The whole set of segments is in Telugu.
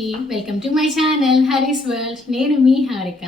Welcome to my channel Haris world. నేను మీ హారిక.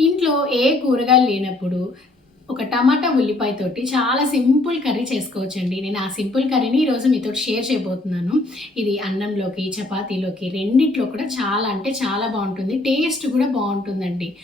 ఇంట్లో ఏ కూరగాయలు లేనప్పుడు ఒక టమాటా ఉల్లిపాయతోటి చాలా సింపుల్ కర్రీ చేసుకోవచ్చండి. నేను ఆ సింపుల్ కర్రీని ఈరోజు మీతో షేర్ చేయబోతున్నాను. ఇది అన్నంలోకి చపాతీలోకి రెండిట్లో కూడా చాలా అంటే చాలా బాగుంటుంది. టేస్ట్ కూడా బాగుంటుందండి.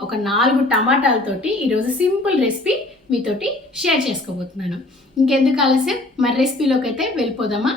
ఒక నాలుగు టమాటాలతోటి ఈరోజు సింపుల్ రెసిపీ మీతోటి షేర్ చేసుకోబోతున్నాను. ఇంకెందుకు ఆలస్యం? మరి రెసిపీలోకి అయితే వెళ్ళిపోదామా?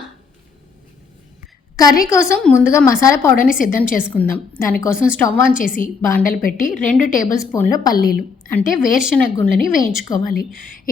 కర్రీ కోసం ముందుగా మసాలా పౌడర్ని సిద్ధం చేసుకుందాం. దానికోసం స్టవ్ ఆన్ చేసి బాండలు పెట్టి రెండు టేబుల్ స్పూన్ల పల్లీలు అంటే వేరుశనగ గుండ్లని వేయించుకోవాలి.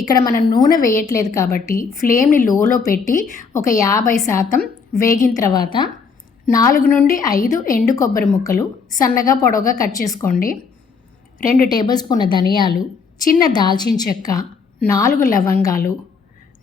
ఇక్కడ మనం నూనె వేయట్లేదు కాబట్టి ఫ్లేమ్ని లోలో పెట్టి ఒక యాభై శాతం వేగిన తర్వాత నాలుగు నుండి ఐదు ఎండు కొబ్బరి ముక్కలు సన్నగా పొడవుగా కట్ చేసుకోండి. రెండు టేబుల్ స్పూన్ల ధనియాలు చిన్న దాల్చిన చెక్క నాలుగు లవంగాలు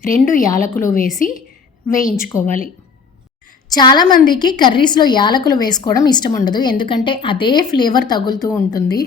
రెండు యాలకులు వేసి వేయించుకోవాలి. చాలామందికి కర్రీస్లో యాలకులు వేసుకోవడం ఇష్టం ఉండదు. ఎందుకంటే అదే ఫ్లేవర్ తగులుతూ ఉంటుంది.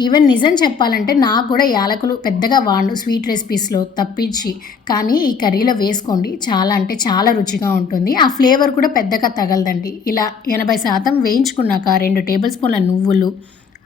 ఈవెన్ నిజం చెప్పాలంటే నాకు కూడా యాలకులు పెద్దగా వాడు స్వీట్ రెసిపీస్లో తప్పించి. కానీ ఈ కర్రీలో వేసుకోండి. చాలా అంటే చాలా రుచిగా ఉంటుంది. ఆ ఫ్లేవర్ కూడా పెద్దగా తగలదండి. ఇలా ఎనభై శాతం వేయించుకున్నాక రెండు టేబుల్ స్పూన్ల నువ్వులు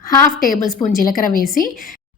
హాఫ్ టేబుల్ స్పూన్ జీలకర్ర వేసి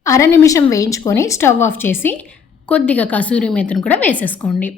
అర నిమిషం వేయించుకొని స్టవ్ ఆఫ్ చేసి కొద్దిగా కసూరి మేతను కూడా వేసేసుకోండి.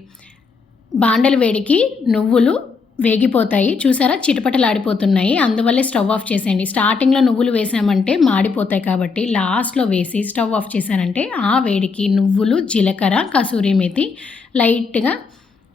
బాండల వేడికి నువ్వులు వేగిపోతాయి. చూసారా? చిటపటలాడిపోతున్నాయి. అందువల్లే స్టవ్ ఆఫ్ చేసేయండి. స్టార్టింగ్లో నువ్వులు వేసామంటే మాడిపోతాయి కాబట్టి లాస్ట్లో వేసి స్టవ్ ఆఫ్ చేశానంటే ఆ వేడికి నువ్వులు జీలకర్ర కసూరి మేతి లైట్గా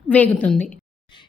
వేగుతుంది.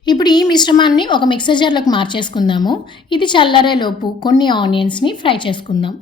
ఇప్పుడు ఈ మిశ్రమాన్ని ఒక మిక్సర్ జార్లోకి మార్చేసుకుందాము. ఇది చల్లరేలోపు కొన్ని ఆనియన్స్ని ఫ్రై చేసుకుందాం.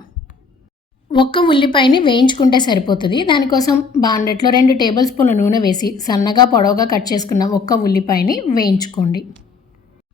ఒక్క ఉల్లిపాయని వేయించుకుంటే సరిపోతుంది. దానికోసం బాండెట్లో రెండు టేబుల్ స్పూన్ల నూనె వేసి సన్నగా పొడవుగా కట్ చేసుకున్న ఒక్క ఉల్లిపాయని వేయించుకోండి.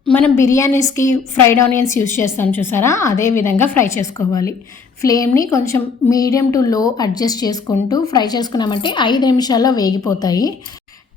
మనం బిర్యానీస్కి ఫ్రైడ్ ఆనియన్స్ యూస్ చేస్తాం చూసారా? అదే విధంగా ఫ్రై చేసుకోవాలి. ఫ్లేమ్ని కొంచెం మీడియం టు లో అడ్జస్ట్ చేసుకుంటూ ఫ్రై చేసుకున్నామంటే ఐదు నిమిషాల్లో వేగిపోతాయి.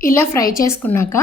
ఇలా ఫ్రై చేసుకున్నాక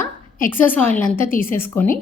ఎక్సెస్ ఆయిల్ అంతా తీసేసుకొని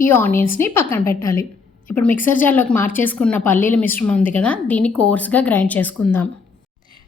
ఈ ఆనియన్స్ని పక్కన పెట్టాలి. ఇప్పుడు మిక్సర్ జార్లోకి మార్చేసుకున్న పల్లీల మిశ్రమం ఉంది కదా దీన్ని కోర్స్గా గ్రైండ్ చేసుకుందాం.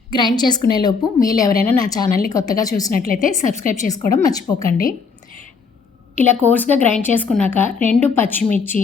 గ్రైండ్ చేసుకునే లోపు మీరు ఎవరైనా నా ఛానల్ని కొత్తగా చూసినట్లయితే సబ్స్క్రైబ్ చేసుకోవడం మర్చిపోకండి. ఇలా కోర్స్గా గ్రైండ్ చేసుకున్నాక రెండు పచ్చిమిర్చి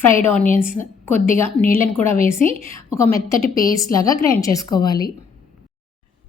ఫ్రైడ్ ఆనియన్స్ కొద్దిగా నీళ్ళని కూడా వేసి ఒక మెత్తటి పేస్ట్ లాగా గ్రైండ్ చేసుకోవాలి.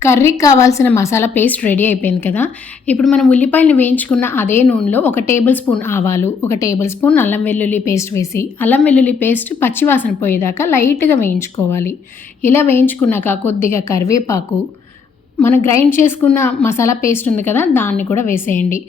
కర్రీకి కావాల్సిన మసాలా పేస్ట్ రెడీ అయిపోయింది కదా? ఇప్పుడు మనం ఉల్లిపాయలు వేయించుకున్న అదే నూనెలో ఒక టేబుల్ స్పూన్ ఆవాలు ఒక టేబుల్ స్పూన్ అల్లం వెల్లుల్లి పేస్ట్ వేసి అల్లం వెల్లుల్లి పేస్ట్ పచ్చివాసన పోయేదాకా లైట్గా వేయించుకోవాలి. ఇలా వేయించుకున్నాక కొద్దిగా కరివేపాకు మనం గ్రైండ్ చేసుకున్న మసాలా పేస్ట్ ఉంది కదా దాన్ని కూడా వేసేయండి.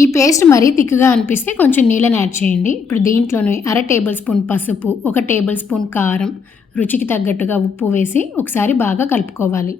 ఈ పేస్ట్ మరీ తిక్కుగా అనిపిస్తే కొంచెం నీళ్ళని యాడ్ చేయండి. ఇప్పుడు దీంట్లోనే అర టేబుల్ స్పూన్ పసుపు ఒక టేబుల్ స్పూన్ కారం రుచికి తగ్గట్టుగా ఉప్పు వేసి ఒకసారి బాగా కలుపుకోవాలి.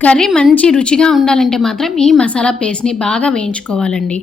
కర్రీ మంచి రుచిగా ఉండాలంటే మాత్రం ఈ మసాలా పేస్ట్ని బాగా వేయించుకోవాలండి.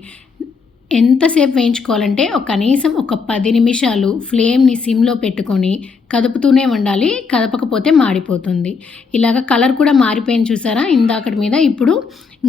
ఎంతసేపు వేయించుకోవాలంటే ఒక కనీసం ఒక పది నిమిషాలు ఫ్లేమ్ని సిమ్లో పెట్టుకొని కదుపుతూనే ఉండాలి కదపకపోతే మాడిపోతుంది. ఇలాగ కలర్ కూడా మారిపోయింది చూసారా? ఇందాకటి మీద ఇప్పుడు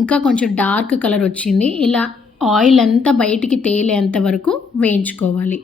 ఇంకా కొంచెం డార్క్ కలర్ వచ్చింది. ఇలా ఆయిల్ అంతా బయటికి తేలేంత వరకు వేయించుకోవాలి.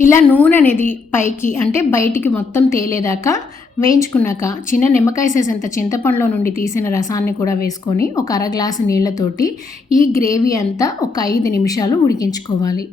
ఇలా నూనె అనేది పైకి అంటే బయటికి మొత్తం తేలేదాకా వేయించుకున్నాక చిన్న నిమ్మకాయ సేసంత అంత చింతపండులో నుండి తీసిన రసాన్ని కూడా వేసుకొని ఒక అర గ్లాసు నీళ్ళతోటి ఈ గ్రేవీ అంతా ఒక ఐదు నిమిషాలు ఉడికించుకోవాలి.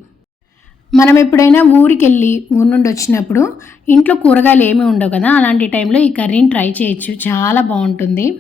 మనం ఎప్పుడైనా ఊరికి వెళ్ళి ఊరి నుండి వచ్చినప్పుడు ఇంట్లో కూరగాయలు ఏమీ ఉండవు కదా అలాంటి టైంలో ఈ కర్రీని ట్రై చేయొచ్చు. చాలా బాగుంటుంది.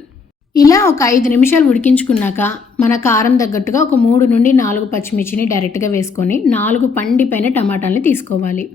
ఇలా ఒక ఐదు నిమిషాలు ఉడికించుకున్నాక మన కారం తగ్గట్టుగా ఒక మూడు నుండి నాలుగు పచ్చిమిర్చిని డైరెక్ట్గా వేసుకొని నాలుగు పండిపోయిన టమాటాలని తీసుకోవాలి.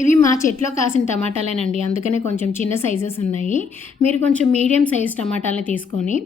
ఇవి మా చెట్లో కాసిన టమాటాలేనండి. అందుకనే కొంచెం చిన్న సైజెస్ ఉన్నాయి. మీరు కొంచెం మీడియం సైజ్ టమాటాలని తీసుకొని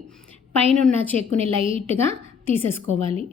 పైన ఉన్న చెక్కుని లైట్గా తీసేసుకోవాలి.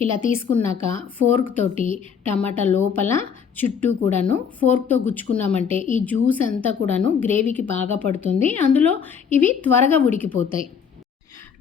ఇలా తీసుకున్నాక ఫోర్క్ తోటి టమాటా లోపల చుట్టూ కూడాను ఫోర్క్తో గుచ్చుకున్నామంటే ఈ జ్యూస్ అంతా కూడాను గ్రేవీకి బాగా పడుతుంది. అందులో ఇవి త్వరగా ఉడికిపోతాయి.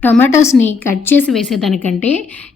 టొమాటోస్ని కట్ చేసి వేసేదానికంటే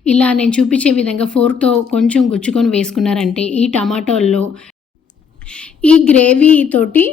ఇలా నేను చూపించే విధంగా ఫోర్తో కొంచెం గుచ్చుకొని వేసుకున్నారంటే ఈ టమాటోల్లో ఈ గ్రేవీ తోటి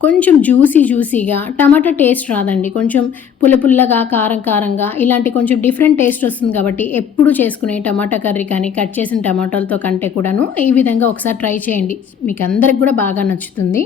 కొంచెం జ్యూసీ జ్యూసీగా టమాటా టేస్ట్ రాదండి. కొంచెం పుల్ల పుల్లగా కారం కారంగా ఇలాంటి కొంచెం డిఫరెంట్ టేస్ట్ వస్తుంది కాబట్టి ఎప్పుడు చేసుకునే టమాటా కర్రీ కానీ కట్ చేసిన టమాటాలతో కంటే కూడాను ఈ విధంగా ఒకసారి ట్రై చేయండి. మీకు అందరికి కూడా బాగా నచ్చుతుంది.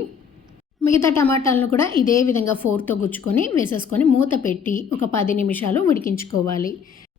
మిగతా టమాటాలను కూడా ఇదే విధంగా ఫోర్తో గుచ్చుకొని వేసేసుకొని మూత పెట్టి ఒక పది నిమిషాలు ఉడికించుకోవాలి.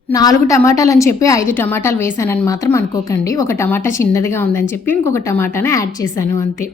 నాలుగు టమాటాలు అని చెప్పి ఐదు టమాటాలు వేసానని మాత్రం అనుకోకండి. ఒక టమాటా చిన్నదిగా ఉందని చెప్పి ఇంకొక టమాటాని యాడ్ చేశాను అంతే.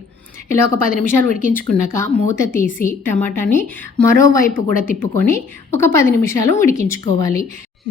ఇలా ఒక పది నిమిషాలు ఉడికించుకున్నాక మూత తీసి టమాటాని మరోవైపు కూడా తిప్పుకొని ఒక పది నిమిషాలు ఉడికించుకోవాలి.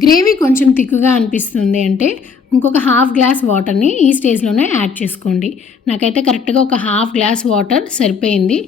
గ్రేవీ కొంచెం తిక్కుగా అనిపిస్తుంది అంటే ఇంకొక హాఫ్ గ్లాస్ వాటర్ని ఈ స్టేజ్లోనే యాడ్ చేసుకోండి. నాకైతే కరెక్ట్గా ఒక హాఫ్ గ్లాస్ వాటర్ సరిపోయింది.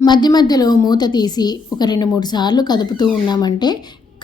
మధ్య మధ్యలో మూత తీసి ఒక రెండు మూడు సార్లు కదుపుతూ ఉన్నామంటే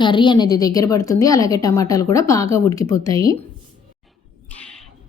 కర్రీ అనేది దగ్గర పడుతుంది. అలాగే టమాటాలు కూడా బాగా ఉడికిపోతాయి.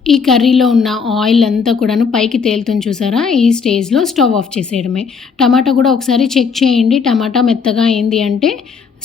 ఈ కర్రీలో ఉన్న ఆయిల్ అంతా కూడాను పైకి తేలుతుంది చూసారా? ఈ స్టేజ్లో స్టవ్ ఆఫ్ చేసేయడమే. టమాటా కూడా ఒకసారి చెక్ చేయండి. టమాటా మెత్తగా అయింది అంటే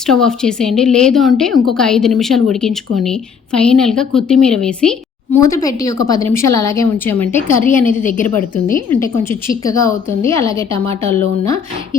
స్టవ్ ఆఫ్ చేసేయండి. లేదు అంటే ఇంకొక ఐదు నిమిషాలు ఉడికించుకొని ఫైనల్గా కొత్తిమీర వేసి మూత పెట్టి ఒక పది నిమిషాలు అలాగే ఉంచామంటే కర్రీ అనేది దగ్గర పడుతుంది. అంటే కొంచెం చిక్కగా అవుతుంది. అలాగే టమాటాల్లో ఉన్న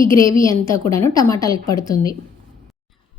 ఈ గ్రేవీ అంతా కూడాను టమాటాలకు పడుతుంది.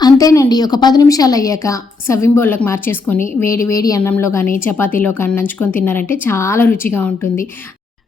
అంతేనండి. ఒక పది నిమిషాలు అయ్యాక సవ్వింగ్ బౌల్లోకి మార్చేసుకొని వేడి వేడి అన్నంలో కానీ చపాతీలో కానీ నంచుకొని తిన్నారంటే చాలా రుచిగా ఉంటుంది.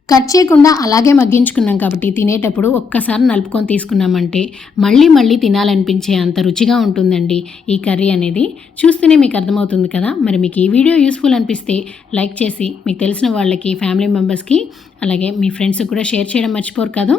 కట్ చేయకుండా అలాగే మగ్గించుకున్నాం కాబట్టి తినేటప్పుడు ఒక్కసారి నలుపుకొని తీసుకున్నామంటే మళ్ళీ మళ్ళీ తినాలనిపించే అంత రుచిగా ఉంటుందండి ఈ కర్రీ అనేది. చూస్తేనే మీకు అర్థమవుతుంది కదా. మరి మీకు ఈ వీడియో యూస్ఫుల్ అనిపిస్తే లైక్ చేసి మీకు తెలిసిన వాళ్ళకి ఫ్యామిలీ మెంబర్స్కి అలాగే మీ ఫ్రెండ్స్కి కూడా షేర్ చేయడం మర్చిపోరు కదా.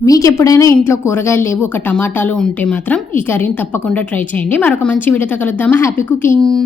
మీకు ఎప్పుడైనా ఇంట్లో కూరగాయలు లేవు ఒక టమాటాలు ఉంటే మాత్రం ఈ కర్రీని తప్పకుండా ట్రై చేయండి. మరొక మంచి వీడియోతో కలుద్దామా. Happy cooking!